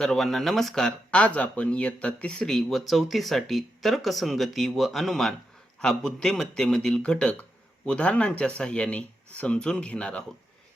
सर्वांना नमस्कार. आज आपण इयत्ता तिसरी व चौथीसाठी तर्कसंगती व अनुमान हा बुद्धिमत्तेमधील घटक उदाहरणांच्या साह्याने समजून घेणार आहोत.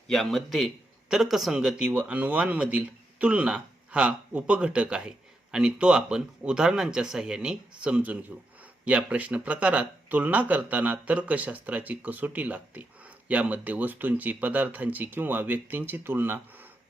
यामध्ये तर्कसंगती व अनुमानमधील तुलना हा उपघटक आहे आणि तो आपण उदाहरणांच्या साह्याने समजून घेऊ. या प्रश्न प्रकारात तुलना करताना तर्कशास्त्राची कसोटी लागते. यामध्ये वस्तूंची पदार्थांची किंवा व्यक्तींची तुलना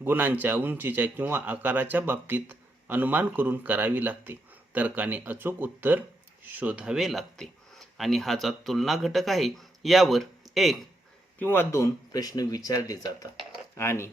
गुणांच्या उंचीच्या किंवा आकाराच्या बाबतीत अनुमान करून करावी लागते. तर्काने अचूक उत्तर शोधावे लागते. आणि हा जो तुलना घटक आहे. यावर एक किंवा दोन प्रश्न विचारले जातात. आणि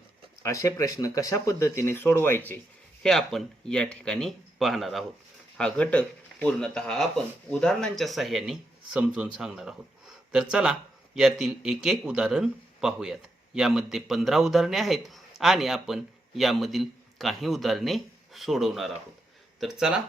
असे प्रश्न कशा पद्धतीने सोडवायचे हे आपण या ठिकाणी पाहणार आहोत. हा घटक पूर्णतः आपण उदाहरणांच्या सहाय्याने समजून सांगणार आहोत. तर चला यातील एक एक उदाहरण पाहूयात. यामध्ये पंधरा उदाहरणे आहेत. आणि आपण यामधील काही उदाहरणे सोडवणार आहोत. तर चला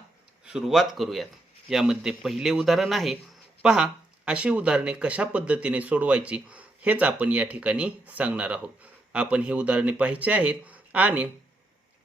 सुरुवात करूयात. यामध्ये पहिले उदाहरण आहे पहा अशी उदाहरणे कशा पद्धतीने सोडवायची हेच आपण या ठिकाणी सांगणार आहोत. आपण हे उदाहरणे पाहायचे आहेत आणि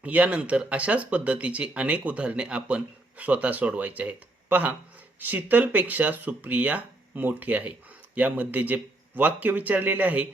यानंतर अशाच पद्धतीची अनेक उदाहरणे आपण स्वतः सोडवायची आहेत. पहा शीतलपेक्षा सुप्रिया मोठी आहे. यामध्ये जे वाक्य विचारलेले आहे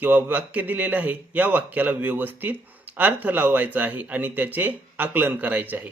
किंवा वाक्य दिलेले आहे या वाक्याला व्यवस्थित अर्थ लावायचा आहे आणि त्याचे आकलन करायचे आहे.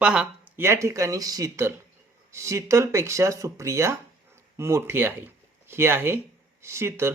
पहा या ठिकाणी शीतल. शीतलपेक्षा सुप्रिया मोठी आहे. ही आहे शीतल.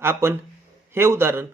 आपण हे उदाहरण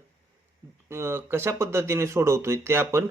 कशा पद्धतीने सोडवतोय ते आपण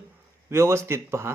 व्यवस्थित पहा.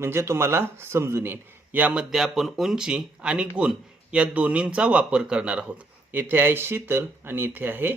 म्हणजे तुम्हाला समजून येईल. यामध्ये आपण उंची आणि गुण या दोन्हींचा वापर करणार आहोत. येथे आहे शीतल आणि इथे आहे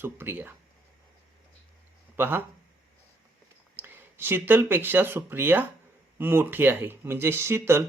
सुप्रिया. पहा. शीतलपेक्षा सुप्रिया मोठी आहे. म्हणजे शीतल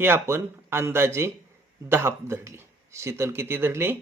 ही आपण अंदाजे दहा धरली. शीतल किती धरली?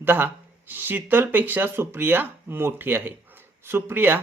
दहा. शीतलपेक्षा सुप्रिया मोठी आहे. सुप्रिया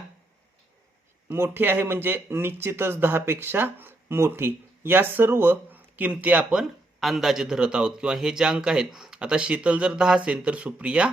मोठी आहे म्हणजे निश्चितच दहापेक्षा मोठी. या सर्व किमती आपण अंदाजे धरत आहोत किंवा हे जे अंक आहेत आता शीतल जर दहा असेल तर सुप्रिया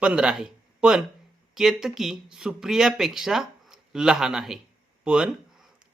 पंधरा आहे. पण केतकी सुप्रियापेक्षा लहान आहे. पण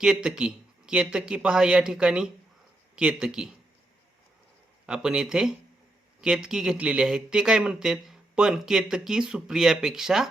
केतकी केतकी पहा या ठिकाणी. केतकी. आपण येथे केतकी घेतलेली आहे. ते काय म्हणते? पण केतकी सुप्रियापेक्षा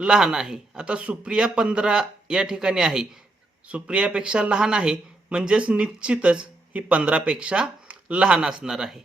लहान आहे. आता सुप्रिया पंधरा या ठिकाणी आहे. सुप्रियापेक्षा लहान आहे. म्हणजेच निश्चितच ही पंधरापेक्षा लहान असणार आहे.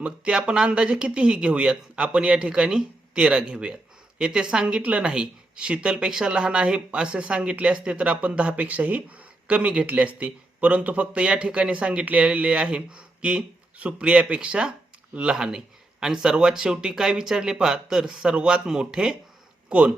मग ते आपण अंदाजे कितीही घेऊयात. आपण या ठिकाणी तेरा घेऊयात. येथे सांगितलं नाही. शीतलपेक्षा लहान आहे असे सांगितले असते तर आपण दहापेक्षाही कमी घेतले असते. परंतु फक्त या ठिकाणी सांगितलेले आहे की सुप्रियापेक्षा लहान आहे. आणि सर्वात शेवटी काय विचारले पहा तर सर्वात मोठे कोण?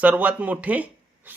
सर्वात मोठे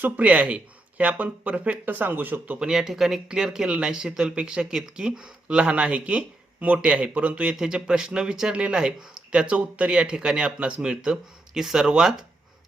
सुप्रिया आहे. हे आपण परफेक्ट सांगू शकतो. पण या ठिकाणी क्लिअर केलं नाही शीतलपेक्षा कितकी? लहान आहे की? मोठे आहे. परंतु येथे जे प्रश्न विचारलेला आहे त्याचं उत्तर या ठिकाणी आपणास मिळतं की सर्वात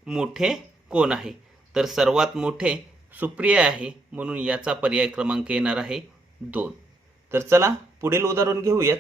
मोठे कोण आहे? तर सर्वात मोठे सुप्रिया आहे म्हणून याचा पर्याय क्रमांक येणार आहे दोन. तर चला पुढील उदाहरण घेऊयात.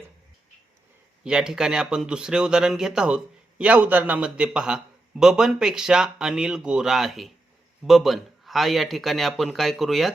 या ठिकाणी आपण दुसरे उदाहरण घेत आहोत. या उदाहरणामध्ये पहा बबनपेक्षा अनिल गोरा आहे. बबन हा या ठिकाणी आपण काय करूयात?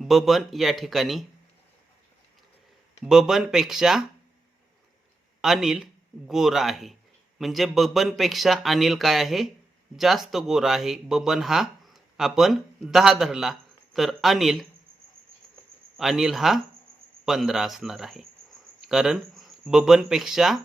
बबन या ठिकाणी. बबनपेक्षा अनिल गोरा आहे. म्हणजे बबनपेक्षा अनिल काय आहे? जास्त गोरा आहे. बबन हा आपण दहा धरला तर अनिल अनिल हा पंधरा असणार आहे. कारण बबनपेक्षा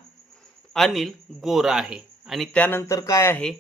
अनिल गोरा आहे. आणि त्यानंतर काय आहे?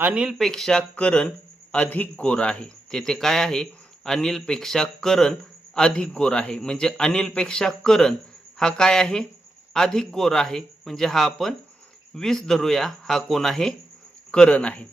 अनिलपेक्षा करण अधिक गोरा आहे. तेथे काय आहे? अनिलपेक्षा करण अधिक गोरा आहे. म्हणजे अनिलपेक्षा करण हा काय आहे? अधिक गोरा आहे. म्हणजे हा आपण वीस धरूया. हा कोण आहे? करण आहे.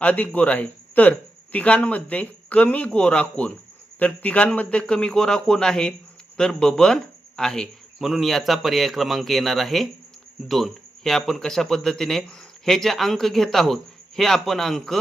अधिक गोरा आहे. तर तिघांमध्ये कमी गोरा कोण? तर तिघांमध्ये कमी गोरा कोण आहे? तर बबन आहे. म्हणून याचा पर्याय क्रमांक येणार आहे दोन. हे आपण कशा पद्धतीने हे जे अंक घेत आहोत हे आपण अंक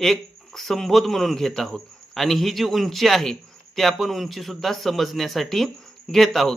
एक संबोध म्हणून घेत आहोत. आणि ही जी उंची आहे ती आपण उंचीसुद्धा समजण्यासाठी घेत आहोत.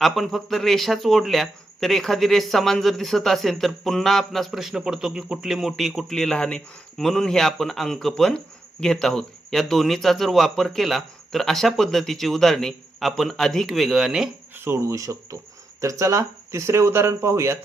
आपण फक्त रेषाच ओढल्या तर एखादी रेष समान जर दिसत असेल तर पुन्हा आपणास प्रश्न पडतो की कुठली मोठी कुठली लहान आहे? म्हणून हे आपण अंक पण घेत आहोत. या दोन्हीचा जर वापर केला तर अशा पद्धतीची उदाहरणे आपण अधिक वेगाने सोडवू शकतो. तर चला तिसरे उदाहरण पाहूयात.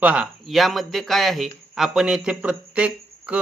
पहा यामध्ये काय आहे? आपण येथे प्रत्येक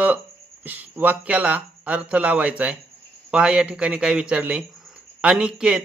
वाक्याला अर्थ लावायचा आहे पहा या ठिकाणी काय विचारले? अनिकेत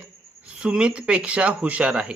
सुमितपेक्षा हुशार आहे.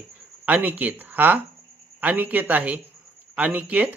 अनिकेत हा? अनिकेत आहे. अनिकेत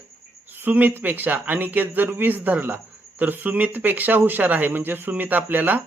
सुमितपेक्षा अनिकेत जर वीस धरला तर सुमितपेक्षा हुशार आहे. म्हणजे सुमित आपल्याला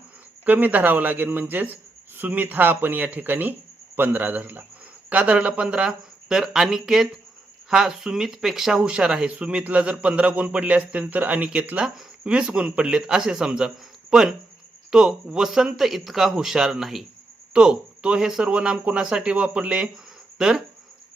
कमी धरावं लागेल. म्हणजेच सुमित हा आपण या ठिकाणी पंधरा धरला. का धरला पंधरा? तर अनिकेत हा सुमितपेक्षा हुशार आहे. सुमितला जर पंधरा गुण पडले असतील तर अनिकेतला वीस गुण पडलेत असे समजा. पण तो वसंत इतका हुशार नाही. तो तो हे सर्वनाम कोणासाठी वापरले? तर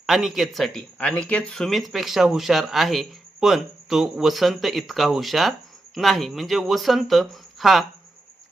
अनिकेतसाठी. अनिकेत सुमितपेक्षा हुशार आहे पण तो वसंत इतका हुशार नाही. म्हणजे वसंत हा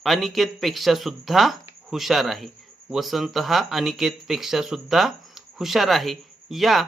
अनिकेतपेक्षा सुद्धा हुशार आहे. वसंत हा अनिकेतपेक्षा सुद्धा हुशार आहे. या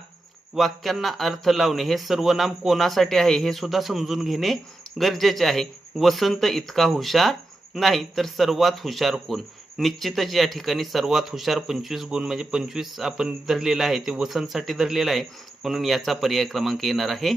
वाक्यांना अर्थ लावणे हे सर्वनाम कोणासाठी आहे हे सुद्धा समजून घेणे गरजेचे आहे. वसंत इतका हुशार नाही तर सर्वात हुशार कोण? निश्चितच या ठिकाणी सर्वात हुशार पंचवीस गुण म्हणजे पंचवीस आपण धरलेला आहे ते वसंतसाठी धरलेलं आहे. म्हणून याचा पर्याय क्रमांक येणार आहे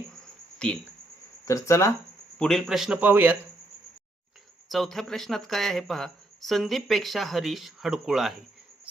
तीन. तर चला पुढील प्रश्न पाहूयात. चौथ्या प्रश्नात काय आहे पहा. संदीपपेक्षा हरीश हडकुळा आहे.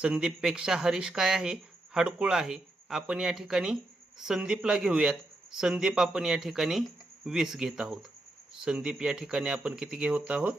संदीपपेक्षा हरीश काय आहे? हडकुळा आहे. आपण या ठिकाणी संदीपला घेऊयात. संदीप आपण या ठिकाणी वीस घेत आहोत. संदीप या ठिकाणी आपण किती घेत आहोत?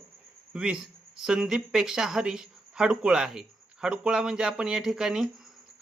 वीस. संदीपपेक्षा हरीश हडकुळा आहे. हडकुळा म्हणजे आपण या ठिकाणी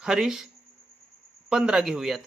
हरीश पंधरा घेऊयात.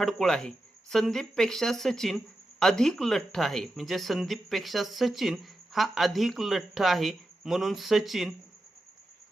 हडकुळा आहे. संदीपपेक्षा सचिन अधिक लठ्ठ आहे. म्हणजे संदीपपेक्षा सचिन हा अधिक लठ्ठ आहे. म्हणून सचिन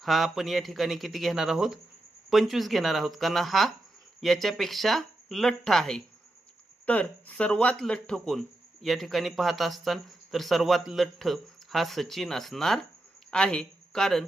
हा आपण या ठिकाणी किती घेणार आहोत? पंचवीस घेणार आहोत. कारण हा याच्यापेक्षा लठ्ठ आहे. तर सर्वात लठ्ठ कोण? या ठिकाणी पाहत असताना तर सर्वात लठ्ठ हा सचिन असणार आहे. कारण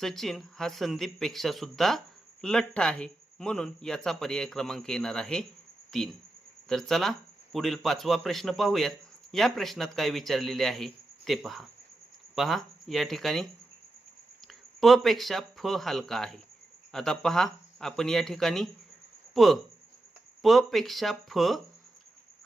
सचिन हा संदीपपेक्षा सुद्धा लठ्ठ आहे. म्हणून याचा पर्याय क्रमांक येणार आहे तीन. तर चला पुढील पाचवा प्रश्न पाहूयात. या प्रश्नात काय विचारलेले आहे ते पहा. पहा या ठिकाणी प पेक्षा फ हलका आहे. आता पहा आपण या ठिकाणी प प पेक्षा फ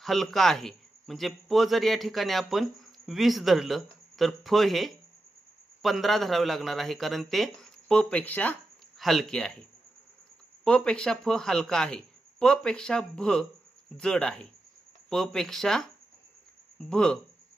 हलका आहे. म्हणजे प जर या ठिकाणी आपण वीस धरलं तर फ हे पंधरा धरावे लागणार आहे कारण ते प पेक्षा हलके आहे. प पेक्षा फ हलका आहे. प पेक्षा भ जड आहे. प पेक्षा भ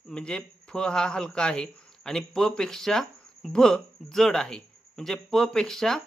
म्हणजे फ हा हलका आहे आणि प पेक्षा भ जड आहे. म्हणजे प पेक्षा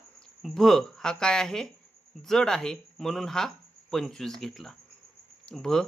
भ हा काय आहे? जड आहे म्हणून हा पंचवीस घेतला. भ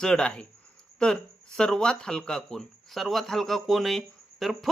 जड आहे. तर सर्वात हलका कोण सर्वात हलका कोण आहे? तर फ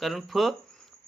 कारण फ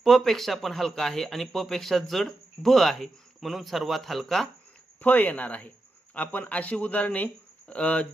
प पेक्षा पण हलका आहे आणि प पेक्षा जड भ आहे. म्हणून सर्वात हलका फ येणार आहे. आपण अशी उदाहरणे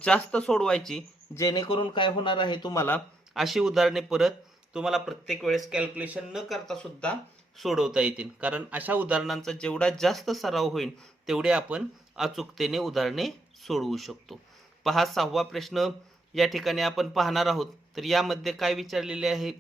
जास्त सोडवायची जेणेकरून काय होणार आहे तुम्हाला? अशी उदाहरणे परत तुम्हाला प्रत्येक वेळेस कॅल्क्युलेशन न करता सुद्धा सोडवता येतील. कारण अशा उदाहरणांचा जेवढा जास्त सराव होईल तेवढे आपण अचूकतेने उदाहरणे सोडवू शकतो. पहा सहावा प्रश्न. या ठिकाणी आपण पाहणार आहोत. तर यामध्ये काय विचारलेले आहे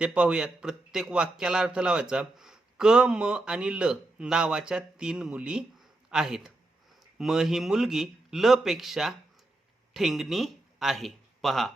ते पाहूयात. प्रत्येक वाक्याला अर्थ लावायचा. क म आणि ल नावाच्या तीन मुली आहेत. म ही मुलगी ल पेक्षा ठेंगणी आहे. पहा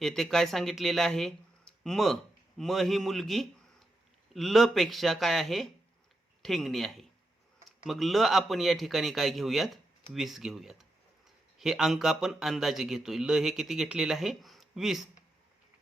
येथे काय सांगितलेलं आहे? म म ही मुलगी ल पेक्षा काय आहे? ठेंगणी आहे. मग ल आपण या ठिकाणी काय घेऊयात? वीस घेऊयात. हे अंक आपण अंदाजे घेतोय. ल हे किती घेतलेलं आहे? वीस.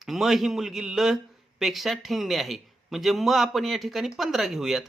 म ही मुलगी ल पेक्षा ठेंगणे आहे. म्हणजे म आपण या ठिकाणी पंधरा घेऊयात.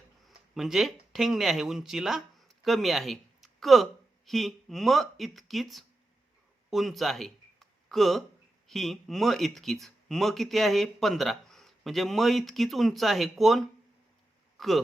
म्हणजे ठेंगणे आहे उंचीला कमी आहे. क ही म इतकीच उंच आहे. क ही म इतकीच. म किती आहे? पंधरा. म्हणजे म इतकीच उंच आहे. कोण? क.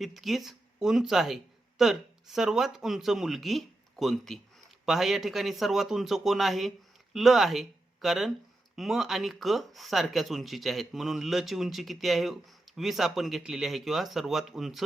इतकीच उंच आहे. तर सर्वात उंच मुलगी कोणती? पहा या ठिकाणी सर्वात उंच कोण आहे? ल आहे. कारण म आणि क सारख्याच उंचीचे आहेत. म्हणून ल ची उंची किती आहे? वीस आपण घेतलेली आहे किंवा सर्वात उंच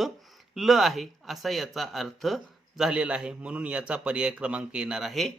ल आहे. असा याचा अर्थ झालेला आहे. म्हणून याचा पर्याय क्रमांक येणार आहे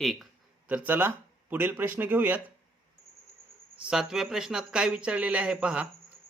एक. तर चला पुढील प्रश्न घेऊयात. सातव्या प्रश्नात काय विचारलेले आहे पहा?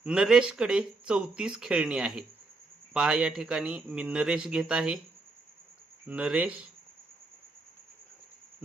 नरेशकडे चौतीस खेळणी आहेत. पहा या ठिकाणी मी नरेश घेत आहे. नरेश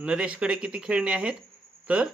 नरेशकडे किती खेळणे आहेत? तर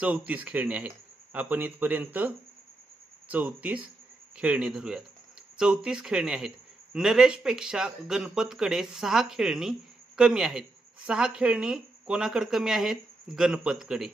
चौतीस खेळणी आहेत. आपण इथपर्यंत चौतीस खेळणी धरूयात. चौतीस खेळणी आहेत. नरेशपेक्षा गणपतकडे सहा खेळणी कमी आहेत. सहा खेळणी कोणाकडे कमी आहेत? गणपतकडे.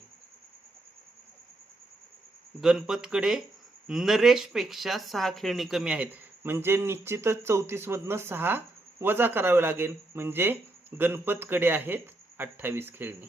गणपतकडे नरेशपेक्षा सहा खेळणी कमी आहेत. म्हणजे निश्चितच चौतीसमधनं सहा वजा करावे लागेल. म्हणजे गणपतकडे आहेत अठ्ठावीस खेळणी.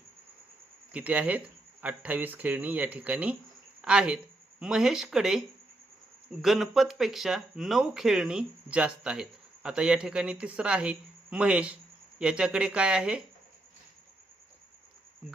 किती आहेत? अठ्ठावीस खेळणी या ठिकाणी आहेत. महेशकडे गणपतपेक्षा नऊ खेळणी जास्त आहेत. आता या ठिकाणी तिसरं आहे महेश. याच्याकडे काय आहे?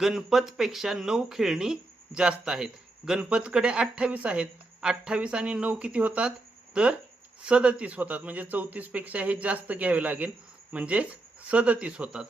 गणपतपेक्षा नऊ खेळणी जास्त आहेत. गणपतकडे अठ्ठावीस आहेत. अठ्ठावीस आणि नऊ किती होतात? तर सदतीस होतात. म्हणजे चौतीसपेक्षा हे जास्त घ्यावे लागेल. म्हणजेच सदतीस होतात.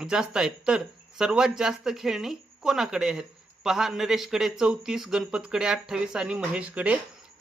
जास्त आहेत. तर सर्वात जास्त खेळणी कोणाकडे आहेत? पहा नरेशकडे चौतीस गणपतकडे अठ्ठावीस आणि महेशकडे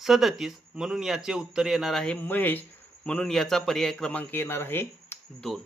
सदतीस. म्हणून याचे उत्तर येणार आहे महेश. म्हणून याचा पर्याय क्रमांक येणार आहे दोन.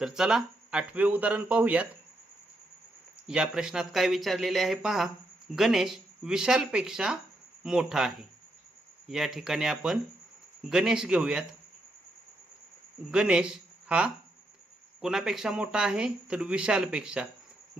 तर चला आठवे उदाहरण पाहूयात. या प्रश्नात काय विचारलेले आहे पहा. गणेश विशालपेक्षा मोठा आहे. या ठिकाणी आपण गणेश घेऊयात. गणेश हा कोणापेक्षा मोठा आहे तर विशालपेक्षा.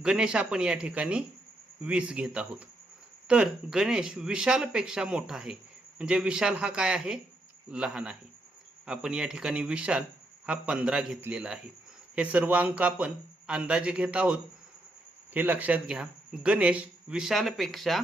गणेश आपण या ठिकाणी वीस घेत आहोत. तर गणेश विशालपेक्षा मोठा आहे. म्हणजे विशाल हा काय आहे? लहान आहे. आपण या ठिकाणी विशाल हा पंधरा घेतलेला आहे. हे सर्व अंक आपण अंदाजे घेत आहोत. हे लक्षात घ्या. गणेश विशालपेक्षा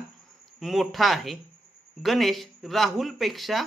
मोठा आहे. गणेश राहुलपेक्षा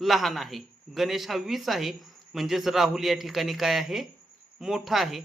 लहान आहे. गणेश हा वीस आहे. म्हणजेच राहुल या ठिकाणी काय आहे? मोठा आहे.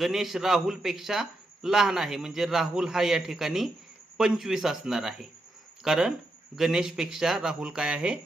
गणेश राहुलपेक्षा लहान आहे. म्हणजे राहुल हा या ठिकाणी पंचवीस असणार आहे. कारण गणेशपेक्षा राहुल काय आहे?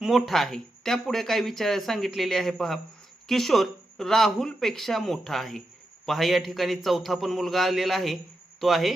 मोठा आहे. त्यापुढे काय विचार सांगितलेले आहे पहा. किशोर राहुलपेक्षा मोठा आहे. पहा या ठिकाणी चौथा पण मुलगा आलेला आहे. तो आहे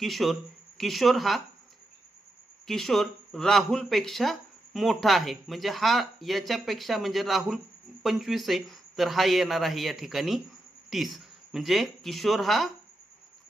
किशोर. किशोर हा किशोर राहुलपेक्षा मोठा आहे. म्हणजे हा याच्यापेक्षा म्हणजे राहुल पंचवीस आहे. तर हा येणार आहे या ठिकाणी तीस. म्हणजे किशोर हा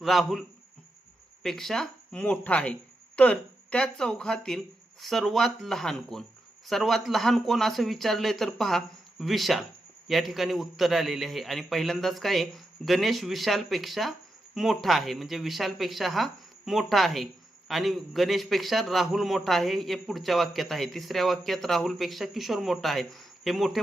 राहुलपेक्षा मोठा आहे. तर त्या चौघातील सर्वात लहान कोण? सर्वात लहान कोण असं विचारलंय तर पहा विशाल. या ठिकाणी उत्तर आलेले आहे. आणि पहिल्यांदाच काय आहे? गणेश विशालपेक्षा मोठा आहे. म्हणजे विशालपेक्षा हा मोठा आहे. आणि गणेशपेक्षा राहुल मोठा आहे हे पुढच्या वाक्यात आहे. तिसऱ्या वाक्यात राहुलपेक्षा किशोर मोठा आहे. हे मोठे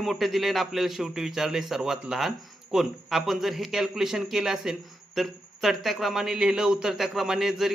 मोठे दिले आणि आपल्याला शेवटी विचारले सर्वात लहान कोण? आपण जर हे कॅल्क्युलेशन केलं असेल तर चढत्या क्रमाने लिहिलं उतरत्या क्रमाने जरी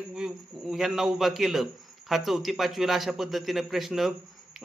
ह्यांना उभा केलं हा चौथी पाचवीला अशा पद्धतीने प्रश्न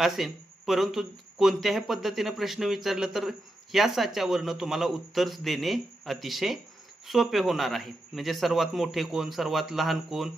असेल. परंतु कोणत्याही पद्धतीने प्रश्न विचारलं तर ह्या साच्यावरनं तुम्हाला उत्तर देणे अतिशय सोपे होणार आहे. म्हणजे सर्वात मोठे कोण सर्वात लहान कोण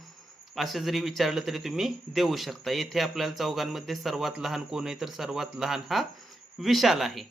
असे जरी विचारलं तरी तुम्ही देऊ शकता. येथे आपल्याला चौघांमध्ये सर्वात लहान कोण आहे तर सर्वात लहान हा विशाल आहे.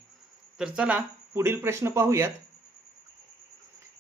तर चला पुढील प्रश्न पाहूयात.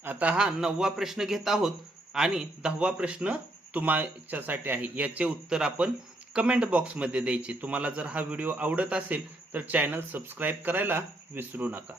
आता हा नववा प्रश्न घेत आहोत आणि दहावा प्रश्न तुमच्यासाठी आहे. याचे उत्तर आपण कमेंट बॉक्समध्ये द्यायचे. तुम्हाला जर हा व्हिडिओ आवडत असेल तर चॅनल सबस्क्राईब करायला विसरू नका.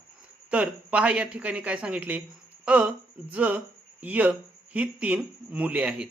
तर पहा या ठिकाणी काय सांगितले. अ ज य ही तीन मुले आहेत.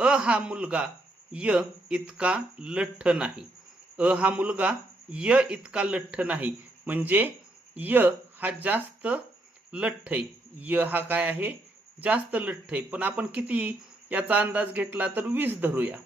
अ हा मुलगा य इतका लठ्ठ नाही. अ हा मुलगा य इतका लठ्ठ नाही. म्हणजे य हा जास्त लठ्ठ आहे. य हा काय आहे? जास्त लठ्ठ आहे. पण आपण किती याचा अंदाज घेतला तर वीस धरूया.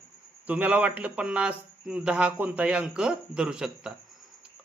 तुम्हाला वाटलं पन्नास दहा कोणताही अंक धरू शकता.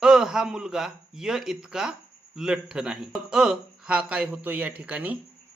अ हा मुलगा य इतका लठ्ठ नाही. मग अ हा काय होतोय या ठिकाणी?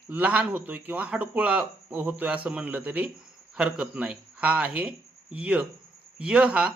लहान होतोय किंवा हडकुळा होतोय असं म्हणलं तरी हरकत नाही. हा आहे य. य हा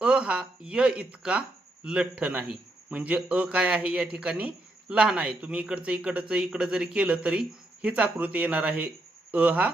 अ हा य इतका लठ्ठ नाही. म्हणजे अ काय आहे या ठिकाणी? लहान आहे. तुम्ही इकडचं इकडचं इकडं जरी केलं तरी हीच आकृती येणार आहे. अ हा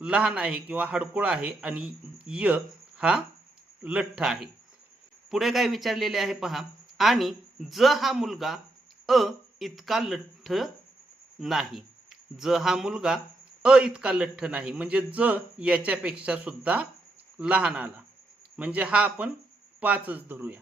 लहान आहे किंवा हडकुळ आहे आणि य हा लठ्ठ आहे. पुढे काय विचारलेले आहे पहा. आणि ज हा मुलगा अ इतका लठ्ठ नाही. ज हा मुलगा अ इतका लठ्ठ नाही. म्हणजे ज याच्यापेक्षा सुद्धा लहान आला. म्हणजे हा आपण पाचच धरूया.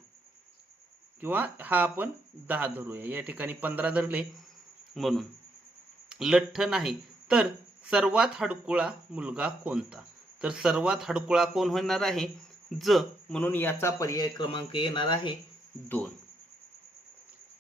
किंवा हा आपण दहा धरूया. या ठिकाणी पंधरा धरले म्हणून. लठ्ठ नाही. तर सर्वात हडकुळा मुलगा कोणता? तर सर्वात हडकुळा कोण होणार आहे? ज म्हणून याचा पर्याय क्रमांक येणार आहे दोन.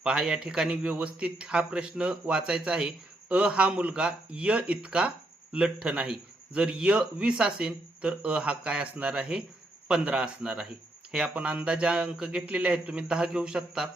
पहा या ठिकाणी व्यवस्थित हा प्रश्न वाचायचा आहे. अ हा मुलगा य इतका लठ्ठ नाही. जर य वीस असेल तर अ हा काय असणार आहे? पंधरा असणार आहे. हे आपण अंदाजा अंक घेतलेले आहेत. तुम्ही दहा घेऊ शकता.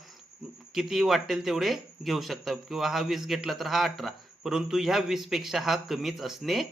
किती वाटेल तेवढे घेऊ शकता. किंवा हा वीस घेतला तर हा अठरा. परंतु ह्या वीसपेक्षा हा कमीच असणे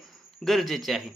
गरजेचे आहे.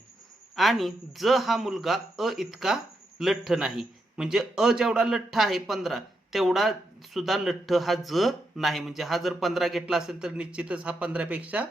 आणि ज हा मुलगा अ इतका लठ्ठ नाही. म्हणजे अ जेवढा लठ्ठ आहे पंधरा तेवढा सुद्धा लठ्ठ हा ज नाही. म्हणजे हा जर पंधरा घेतला असेल तर निश्चितच हा पंधरापेक्षा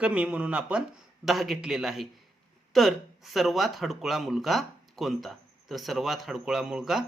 कमी म्हणून आपण दहा घेतलेला आहे. तर सर्वात हडकुळा मुलगा कोणता? तर सर्वात हडकुळा मुलगा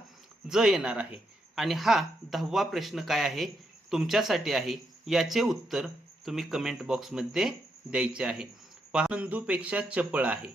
ज येणार आहे? आणि हा दहावा प्रश्न काय आहे? तुमच्यासाठी आहे. याचे उत्तर तुम्ही कमेंट बॉक्समध्ये द्यायचे आहे. पहानंदूपेक्षा चपळ आहे.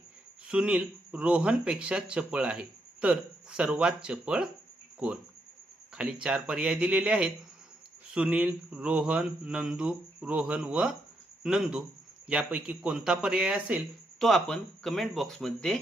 सुनील रोहनपेक्षा चपळ आहे. तर सर्वात चपळ कोण? खाली चार पर्याय दिलेले आहेत. सुनील रोहन नंदू रोहन व नंदू. यापैकी कोणता पर्याय असेल तो आपण कमेंट बॉक्समध्ये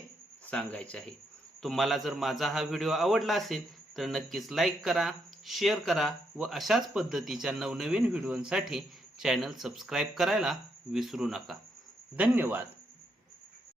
सांगायचा आहे. तुम्हाला जर माझा हा व्हिडिओ आवडला असेल तर नक्कीच लाईक करा शेअर करा व अशाच पद्धतीच्या नवनवीन व्हिडिओंसाठी चॅनल सबस्क्राईब करायला विसरू नका. धन्यवाद.